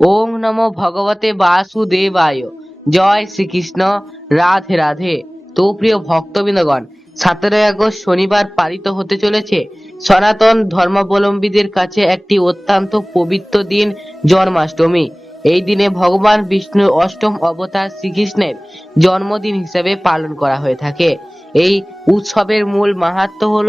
ওং নমো ভগবতে বাসুদেবায়। জয় শ্রীকৃষ্ণ। রাধে রাধে। তো প্রিয় ভক্তবৃন্দগণ সতেরোই আগস্ট শনিবার পালিত হতে চলেছে সনাতন ধর্মাবলম্বীদের কাছে একটি অত্যন্ত পবিত্র দিন জন্মাষ্টমী। এই দিনে ভগবান বিষ্ণুর অষ্টম অবতার শ্রীকৃষ্ণের জন্মদিন হিসেবে পালন করা হয়ে থাকে। এই উৎসবের মূল মাহাত্ম্য হল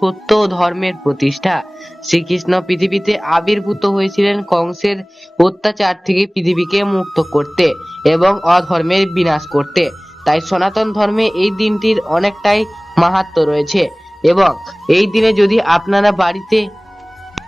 সত্য ধর্মের প্রতিষ্ঠা। শ্রীকৃষ্ণ পৃথিবীতে আবির্ভূত হয়েছিলেন কংসের অত্যাচার থেকে পৃথিবীকে মুক্ত করতে এবং অধর্মের বিনাশ করতে। তাই সনাতন ধর্মে এই দিনটির অনেকটাই মাহাত্ম্য রয়েছে এবং এই দিনে যদি আপনারা বাড়িতে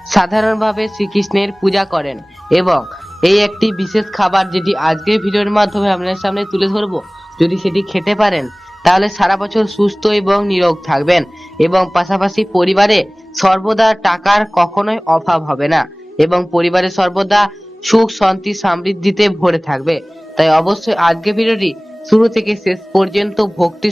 সাধারণভাবে শ্রীকৃষ্ণের পূজা করেন এবং এই একটি বিশেষ খাবার যেটি আজকের ভিডিওর মাধ্যমে আপনাদের সামনে তুলে ধরবো। যদি সেটি খেতে পারেন, তাহলে সারা বছর সুস্থ এবং নিরোগ থাকবেন এবং পাশাপাশি পরিবারে সর্বদা টাকার কখনোই অভাব হবে না এবং পরিবারে সর্বদা সুখ, শান্তি, সমৃদ্ধিতে ভরে থাকবে। তাই অবশ্যই আজকের ভিডিওটি শুরু থেকে শেষ পর্যন্ত ভক্তি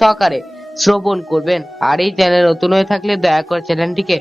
সহকারে শ্রবণ করবেন। আর এই চ্যানেল নতুন হয়ে থাকলে দয়া করে চ্যানেলটিকে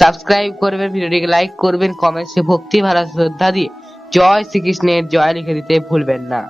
সাবস্ক্রাইব করবেন, ভিডিওটিকে লাইক করবেন, কমেন্টসে ভক্তি ভালো শ্রদ্ধা দিয়ে জয় শ্রীকৃষ্ণের জয় লিখে দিতে ভুলবেন না।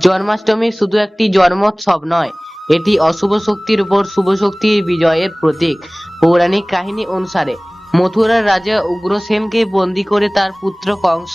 জন্মাষ্টমী শুধু একটি জন্মোৎসব নয়, এটি অশুভ শক্তির উপর শুভ শক্তির বিজয়ের প্রতীক। পৌরাণিক কাহিনী অনুসারে, মথুরার রাজা উগ্রসেনকে বন্দি করে তার পুত্র কংস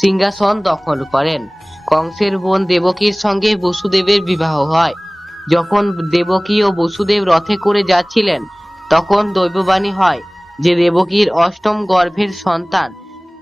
সিংহাসন দখল করেন। কংসের বোন দেবকীর সঙ্গে বসুদেবের বিবাহ হয়। যখন দেবকী ও বসুদেব রথে করে যাচ্ছিলেন, তখন দৈববাণী হয় যে দেবকীর অষ্টম গর্ভের সন্তান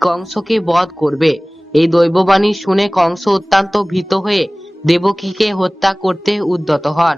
কংসকে বধ করবে। এই দৈববাণী শুনে কংস অত্যন্ত ভীত হয়ে দেবকীকে হত্যা করতে উদ্যত হন।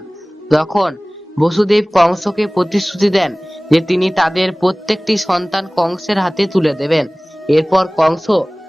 তখন বসুদেব কংসকে প্রতিশ্রুতি দেন যে তিনি তাদের প্রত্যেকটি সন্তান কংসের হাতে তুলে দেবেন, এরপর কংস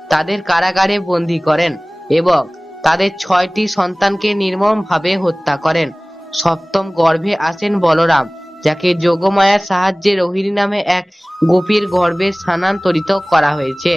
তাদের কারাগারে বন্দী করেন এবং তাদের ছয়টি সন্তানকে নির্মমভাবে হত্যা করেন। সপ্তম গর্ভে আসেন বলরাম, যাকে যোগমায়ার সাহায্যে রোহিণী নামে এক গোপীর গর্ভে স্থানান্তরিত করা হয়েছে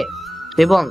এবং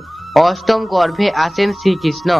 অষ্টম গর্ভে আসেন শ্রীকৃষ্ণ।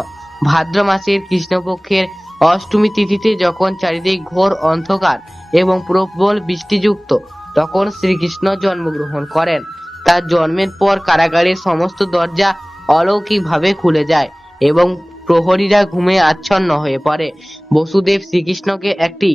ভাদ্র মাসের কৃষ্ণপক্ষের অষ্টমী তিথিতে যখন চারিদিক ঘোর অন্ধকার এবং প্রবল বৃষ্টিযুক্ত, তখন শ্রীকৃষ্ণ জন্মগ্রহণ করেন। তার জন্মের পর কারাগারের সমস্ত দরজা অলৌকিকভাবে খুলে যায় এবং প্রহরীরা ঘুমে আচ্ছন্ন হয়ে পড়ে। বসুদেব শ্রীকৃষ্ণকে একটি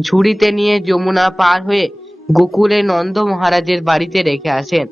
ঝুড়িতে নিয়ে যমুনা পার হয়ে গোকুলে নন্দ মহারাজের বাড়িতে রেখে আসেন।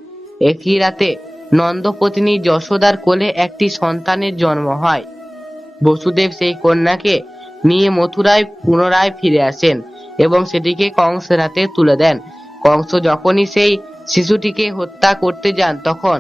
একই রাতে নন্দপত্নী যশোদার কোলে একটি সন্তানের জন্ম হয়। বসুদেব সেই কন্যাকে নিয়ে মথুরায় পুনরায় ফিরে আসেন এবং সেটিকে কংসের হাতে তুলে দেন। কংস যখনই সেই শিশুটিকে হত্যা করতে যান, তখন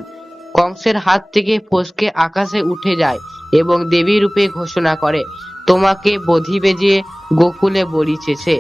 কংসের হাত থেকে ফসকে আকাশে উঠে যায় এবং দেবী রূপে ঘোষণা করে, তোমাকে বধিবে যে গোকুলে বলিছেছে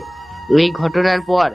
এই ঘটনার পর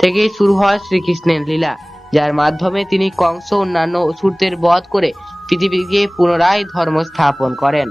থেকেই শুরু হয় শ্রীকৃষ্ণের লীলা। যার মাধ্যমে তিনি কংস অন্যান্য অসুরদের বধ করে পৃথিবীকে পুনরায় ধর্ম স্থাপন করেন।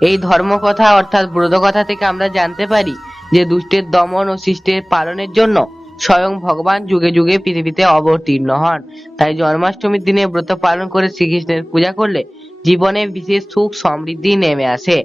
এই ধর্মকথা অর্থাৎ ব্রতকথা থেকে আমরা জানতে পারি যে দুষ্টের দমন ও সৃষ্টির পালনের জন্য স্বয়ং ভগবান যুগে যুগে পৃথিবীতে অবতীর্ণ হন। তাই জন্মাষ্টমীর দিনে ব্রত পালন করে শ্রীকৃষ্ণের পূজা করলে জীবনে বিশেষ সুখ সমৃদ্ধি নেমে আসে।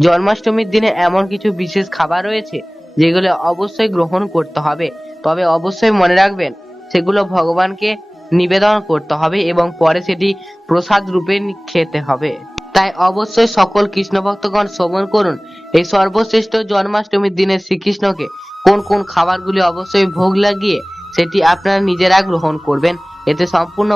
জন্মাষ্টমীর দিনে এমন কিছু বিশেষ খাবার রয়েছে যেগুলো অবশ্যই গ্রহণ করতে হবে। তবে অবশ্যই মনে রাখবেন সেগুলো ভগবানকে নিবেদন করতে হবে এবং পরে সেটি প্রসাদ রূপে খেতে হবে। তাই অবশ্যই সকল কৃষ্ণ ভক্তগণ শ্রবণ করুন। এই সর্বশ্রেষ্ঠ জন্মাষ্টমীর দিনে শ্রীকৃষ্ণকে কোন কোন খাবারগুলি অবশ্যই ভোগ লাগিয়ে সেটি আপনারা নিজেরা গ্রহণ করবেন। এতে সম্পূর্ণ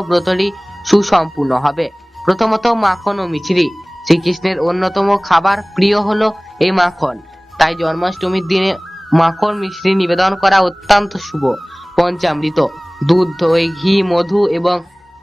ব্রতটি সুসম্পূর্ণ হবে। প্রথমত মাখন ও মিছরি। শ্রীকৃষ্ণের অন্যতম খাবার প্রিয় হলো এই মাখন। তাই জন্মাষ্টমীর দিনে মাখন মিশ্রি নিবেদন করা অত্যন্ত শুভ। পঞ্চামৃত। দুধ, দই, ঘি, মধু এবং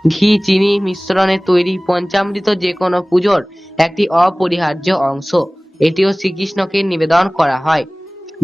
ঘি, চিনি মিশ্রণে তৈরি পঞ্চামৃত যে কোনো পুজোর একটি অপরিহার্য অংশ। এটিও শ্রীকৃষ্ণকে নিবেদন করা হয়।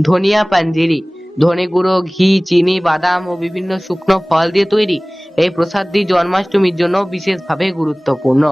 ধনিয়া পাঞ্জিরি, ধনে গুঁড়ো, ঘি, চিনি, বাদাম ও বিভিন্ন শুকনো ফল দিয়ে তৈরি এই প্রসাদটি জন্মাষ্টমীর জন্য বিশেষভাবে গুরুত্বপূর্ণ।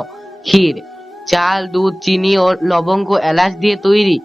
ক্ষীর, চাল, দুধ, চিনি ও লবঙ্গ, এলাচ দিয়ে তৈরি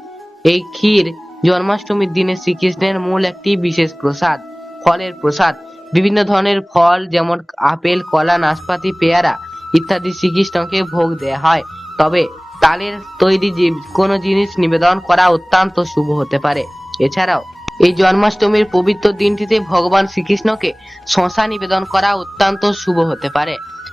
এই ক্ষীর জন্মাষ্টমীর দিনে শ্রীকৃষ্ণের মূল একটি বিশেষ প্রসাদ। ফলের প্রসাদ, বিভিন্ন ধরনের ফল যেমন আপেল, কলা, নাশপাতি, পেয়ারা ইত্যাদি শ্রীকৃষ্ণকে ভোগ দেয়া হয়। তবে তালের তৈরি যে কোনো জিনিস নিবেদন করা অত্যন্ত শুভ হতে পারে। এছাড়াও, এই জন্মাষ্টমীর পবিত্র দিনটিতে ভগবান শ্রীকৃষ্ণকে শশা নিবেদন করা অত্যন্ত শুভ হতে পারে।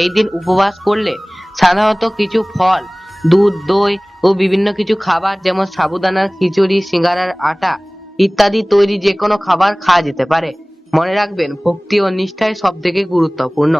এই দিন উপবাস করলে সাধারণত কিছু ফল, দুধ, দই ও বিভিন্ন কিছু খাবার যেমন সাবুদানার খিচুড়ি, সিঙ্গারার আটা ইত্যাদি তৈরি যে কোনো খাবার খাওয়া যেতে পারে। মনে রাখবেন, ভক্তি ও নিষ্ঠাই সব থেকে গুরুত্বপূর্ণ।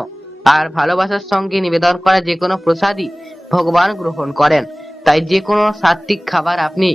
আর ভালোবাসার সঙ্গে নিবেদন করা যে কোনো প্রসাদই ভগবান গ্রহণ করেন। তাই যে কোনো সাত্বিক খাবার আপনি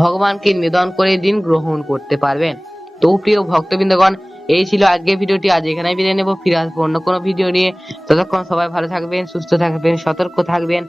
ভগবানকে নিবেদন করে দিন গ্রহণ করতে পারবেন। তো প্রিয় ভক্তবৃন্দগণ, এই ছিল আজকের ভিডিওটি। আজ এখানে বিদায় নেব। ফিরে আসব অন্য কোনো ভিডিও নিয়ে। ততক্ষণ সবাই ভালো থাকবেন, সুস্থ থাকবেন, সতর্ক থাকবেন।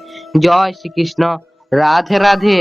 জয় শ্রীকৃষ্ণ। রাধে রাধে।